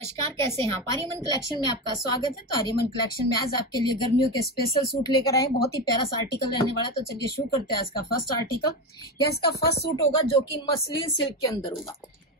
नमस्कार, कैसे हैं आप? आर्यमन कलेक्शन में आपका स्वागत है। तो आर्यमन कलेक्शन में आज आपके लिए गर्मियों के स्पेशल सूट लेकर आए बहुत ही प्यारा सा आर्टिकल रहने वाला है। तो चलिए शुरू करते हैं आज का फ़र्स्ट आर्टिकल यह इसका फ़र्स्ट सूट होगा जो कि मसलिन सिल्क के अंदर होगा।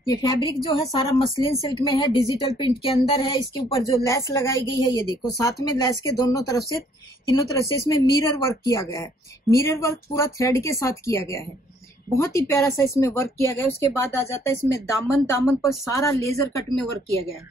ये फैब्रिक जो है, सारा मसलिन सिल्क में है। डिजिटल प्रिंट के अंदर है। इसके ऊपर जो लेस लगाई गई है, ये देखो, साथ में लेस के दोनों तरफ़ से, तीनों तरफ़ से इसमें मिरर वर्क किया गया है। मिरर वर्क पूरा थ्रेड के साथ किया गया है। बहुत ही प्यारा सा इसमें वर्क किया गया उसके बाद आ जाता है इसमें दामन। दामन पर सारा लेजर कट में वर्क किया गया है।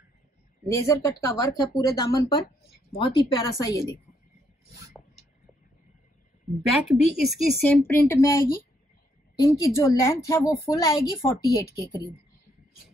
लेजर कट का वर्क है पूरे दामन पर। बहुत ही प्यारा सा ये देखो। बैक भी इसकी सेम प्रिंट में आएगी। इनकी जो लेंथ है वो फुल आएगी 48 के करीब।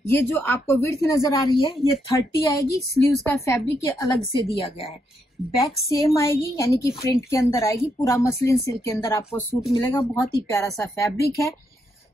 ये जो आपको विर्थ नज़र आ रही है, ये 30 आएगी स्लीव्स का फैब्रिक ये अलग से दिया गया है। बैक सेम आएगी, यानी कि प्रिंट के अंदर आएगी, पूरा मसलिन सिल्क के अंदर आपको सूट मिलेगा। बहुत ही प्यारा सा फैब्रिक है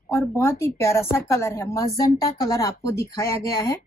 और बहुत ही प्यारा सा कलर है। मजेंटा कलर आपको दिखाया गया है।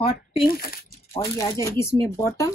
हॉट पिंक और ये आ जाएगी इसमें बॉटम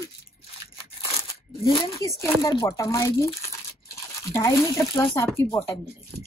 लिलन की इसके अंदर बॉटम आएगी? ढाई मीटर प्लस आपकी बॉटम मिलेगी।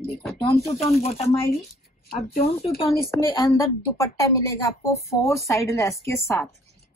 देखो, टोन टू टोन बॉटम आएगी। अब टोन टू टोन इसमें अंदर दुपट्टा मिलेगा आपको फोर साइड लेस के साथ।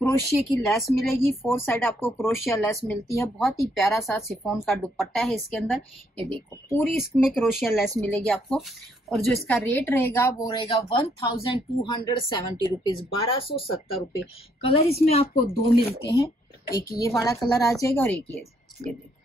क्रोशिया की लेस मिलेगी, फोर साइड आपको क्रोशिया लेस मिलती है। बहुत ही प्यारा सा सिफोन का दुपट्टा है इसके अंदर। ये देखो, पूरी इसमें क्रोशिया लेस मिलेगी आपको। और जो इसका रेट रहेगा, वो रहेगा one thousand two hundred seventy rupees बारह सौ सत्तर रुपये कलर इसमें आपको दो मिलते हैं। एक ये वाला कलर आ जाएगा और एक ये। ये देखो।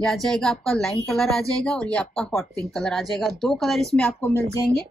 ये आ जाएगा, आपका लाइन कलर आ जाएगा और ये आपका हॉट पिंक कलर आ जाएगा। दो कलर इसमें आपको मिल जाएँगे।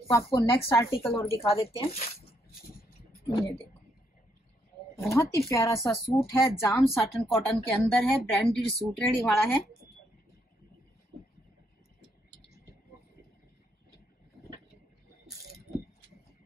तो आपको नेक्स्ट आर्टिकल और दिखा देते हैं। ये देखो। बहुत ही प्यारा सा सूट है। जाम साटन कॉटन के अंदर है। ब्रांडेड सूट रेडी वाला है।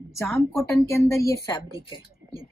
जाम कॉटन के अंदर ये फैब्रिक है। ये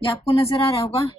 ये आपको नज़र आ रहा होगा।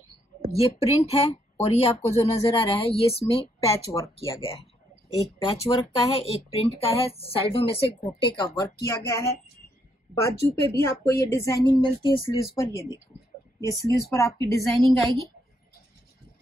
ये प्रिंट है। और ये आपको जो नज़र आ रहा है, ये इसमें पैच वर्क किया गया है। एक पैच वर्क का है, एक प्रिंट का है, साइडों में से घोटे का वर्क किया गया है। बाजू पे भी आपको ये डिज़ाइनिंग मिलती है स्लीव्स पर, ये देखो। ये स्लीव्स पर आपकी डिज़ाइनिंग आएगी।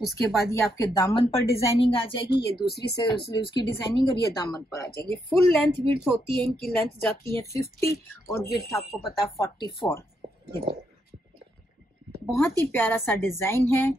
उसके बाद ये आपके दामन पर डिज़ाइनिंग आ जाएगी, ये दूसरी से स्लीव्स की डिज़ाइनिंग और ये दामन पर आ जाएगी। फुल लेंथ विड्थ होती है, इनकी लेंथ जाती है फिफ्टी और विड्थ आपको पता है फोर्टी फोर बहुत ही प्यारा सा डिज़ाइन है।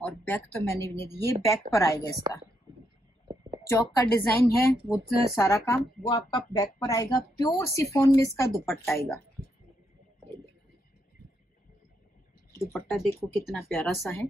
और बैक तो मैंने भी नहीं दी, ये बैक पर आएगा इसका। चौक का डिज़ाइन है, वो तो सारा काम, वो आपका बैक पर आएगा प्योर सिफोन में इसका दुपट्टा आएगा। दुपट्टा देखो कितना प्यारा सा है।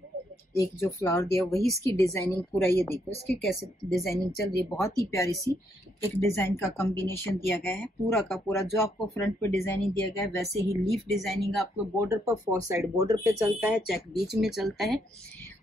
एक जो फ्लावर दिया, वही इसकी डिज़ाइनिंग पूरा ये देखो, इसके कैसे डिज़ाइनिंग चल रही है, बहुत ही प्यारी सी एक डिज़ाइन का कॉम्बिनेशन दिया गया है, पूरा का पूरा, जो आपको फ्रंट पे डिज़ाइनिंग दिया गया है, वैसे ही लीफ डिज़ाइनिंग आपको बॉर्डर पर फोर साइड बॉर्डर पे चलता है चेक बीच में चलता है।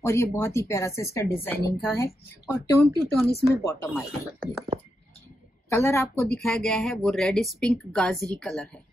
और ये बहुत ही प्यारा सा इसका डिज़ाइनिंग का है। और टोन टू टोन इसमें बॉटम आएगी। कलर आपको दिखाया गया है, वो रेड पिंक गाजरी कलर है।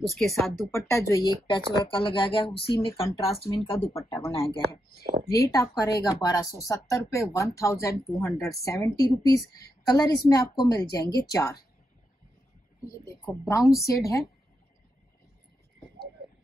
उसके साथ दुपट्टा, जो ये एक पैच वर्क का लगाया गया है, उसी में कंट्रास्ट में इनका दुपट्टा बनाया गया है। रेट आपका रहेगा बारह सौ सत्तर रुपये one thousand two hundred seventy rupees colour इसमें आपको मिल जाएँगे चार। ये देखो ब्राउन शेड है।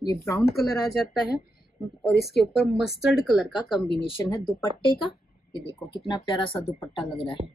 ये ब्राउन कलर आ जाता है। और इसके ऊपर मस्टर्ड कलर का कॉम्बिनेशन है, दुपट्टे का। ये देखो, कितना प्यारा सा दुपट्टा लग रहा है।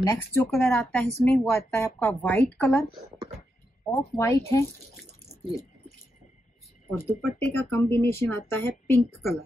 नेक्स्ट जो कलर आता है इसमें, वो आता है आपका वाइट कलर ऑफ़ वाइट है। ये। और दुपट्टे का कॉम्बिनेशन आता है पिंक कलर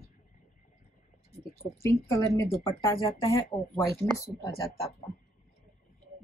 देखो पिंक कलर में दुपट्टा जाता है और वाइट में सूट आ जाता है आपका।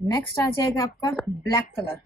नेक्स्ट आ जाएगा आपका ब्लैक कलर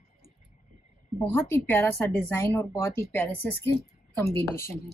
बहुत ही प्यारा सा डिज़ाइन और बहुत ही प्यारे से इसके कॉम्बिनेशन है।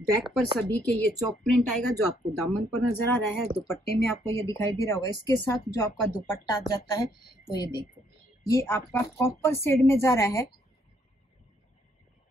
बैक पर सभी के ये चौक प्रिंट आएगा, जो आपको दामन पर नज़र आ रहा है, दुपट्टे में आपको ये दिखाई दे रहा होगा। इसके साथ जो आपका दुपट्टा आ जाता है, वो ये देखो। ये आपका कॉपर शेड में जा रहा है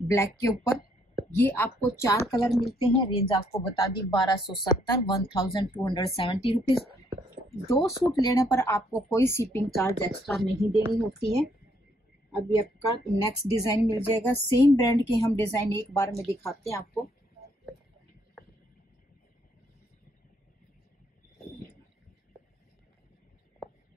ब्लैक के ऊपर। ये आपको चार कलर मिलते हैं। रेंज आपको बता दी, बारह सौ सत्तर one thousand two hundred seventy rupees दो सूट लेने पर आपको कोई शिपिंग चार्ज एक्स्ट्रा नहीं देनी होती है। अभी आपका नेक्स्ट डिज़ाइन मिल जाएगा। सेम ब्रांड के हम डिज़ाइन एक बार में दिखाते हैं आपको।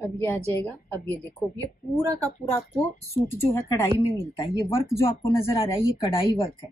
अब ये आ जाएगा। अब ये देखो ये पूरा का पूरा आपको सूट जो है कढ़ाई में मिलता है। ये वर्क जो आपको नज़र आ रहा है, ये कढ़ाई वर्क है।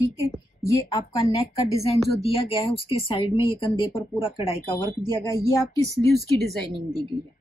ठीक है? ये आपका नेक का डिज़ाइन जो दिया गया है, उसके साइड में ये कंधे पर पूरा कढ़ाई का वर्क दिया गया है। ये आपकी स्लीव्स की डिज़ाइनिंग दी गई है।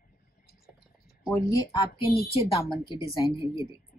और ये आपके नीचे दामन की डिज़ाइन है ये देखो।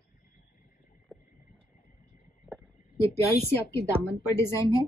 ये प्यारी सी आपकी दामन पर डिज़ाइन है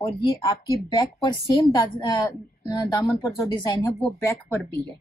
और ये आपके बैक पर सेम दा, दामन पर जो डिज़ाइन है वो बैक पर भी है।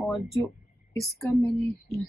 और जो इसका मैंने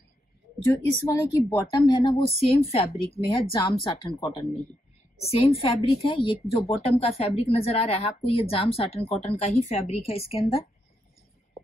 जो इस वाले की बॉटम है ना वो सेम फैब्रिक में है जाम साटन कॉटन में ही। सेम फैब्रिक है ये जो बॉटम का फैब्रिक नज़र आ रहा है आपको ये जाम साटन कॉटन का ही फैब्रिक है इसके अंदर।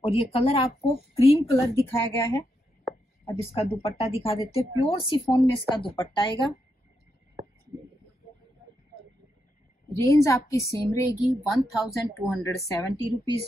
और ये कलर आपको क्रीम कलर दिखाया गया है। अब इसका दुपट्टा दिखा देते हैं। प्योर सिफोन में इसका दुपट्टा आएगा। रेंज आपकी सेम रहेगी one thousand two hundred seventy rupees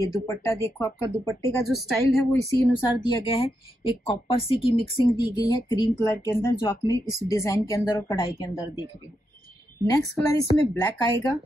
ये दुपट्टा देखो, आपका दुपट्टे का जो स्टाइल है वो इसी अनुसार दिया गया है। एक कॉपर सी की मिक्सिंग दी गई है क्रीम कलर के अंदर, जो आपने इस डिज़ाइन के अंदर और कढ़ाई के अंदर देख रहे हो। नेक्स्ट कलर इसमें ब्लैक आएगा।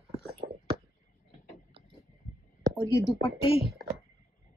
और ये दुपट्टे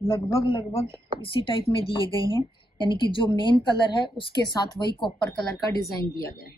लगभग लगभग इसी टाइप में दिए गए हैं। यानी कि जो मेन कलर है, उसके साथ वही कॉपर कलर का डिज़ाइन दिया गया है।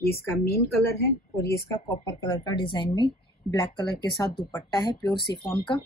ये इसका मेन कलर है और ये इसका कॉपर कलर का डिज़ाइन में ब्लैक कलर के साथ दुपट्टा है प्योर सिफोन का।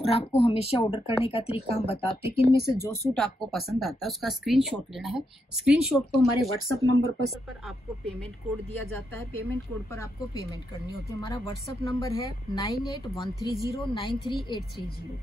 और आपको हमेशा ऑर्डर करने का तरीका हम बताते हैं कि इनमें से जो सूट आपको पसंद आता है, उसका स्क्रीनशॉट लेना है। स्क्रीनशॉट को हमारे व्हाट्सअप नंबर पर पर आपको पेमेंट कोड दिया जाता है। पेमेंट कोड पर आपको पेमेंट करनी होती है। हमारा व्हाट्सअप नंबर है nine eight one three zero nine three eight three zero.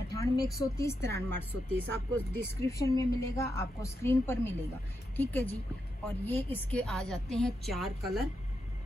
अठानवे एक सौ तीस तिरानवे आठ सौ तीस। आपको डिस्क्रिप्शन में मिलेगा, आपको स्क्रीन पर मिलेगा। ठीक है जी? और ये इसके आ जाते हैं चार कलर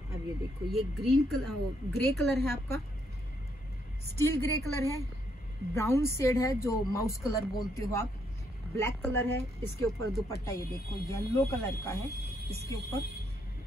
अब ये देखो, ये ग्रीन कलर ग्रे कलर है आपका। स्टील ग्रे कलर है, ब्राउन शेड है, जो माउस कलर बोलते हो आप, ब्लैक कलर है, इसके ऊपर दुपट्टा ये देखो, येलो कलर का है, इसके ऊपर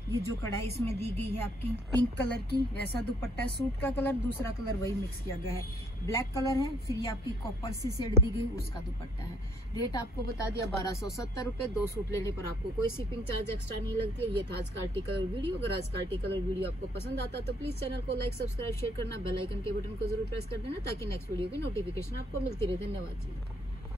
ये जो कढ़ाई इसमें दी गई है आपकी पिंक कलर की, वैसा दुपट्टा है। सूट का कलर दूसरा कलर वही मिक्स किया गया है। ब्लैक कलर है, फिर ये आपकी कॉपर सी सेड दी गई, उसका दुपट्टा है। रेट आपको बता दिया, बारह सौ सत्तर रुपए, दो सूट लेने पर आपको कोई शिपिंग चार्ज एक्स्ट्रा नहीं लगती है ये था आज का आर्टिकल और वीडियो अगर आज का आर्टिकल और वीडियो आपको पसंद आता तो प्लीज़ चैनल को लाइक सब्सक्राइब शेयर करना। बेलाइकन के बटन को ज़रूर प्रेस कर देना, ताकि नेक्स्ट वीडियो की नोटिफिकेशन आपको मिलती रहे। धन्यवाद जी।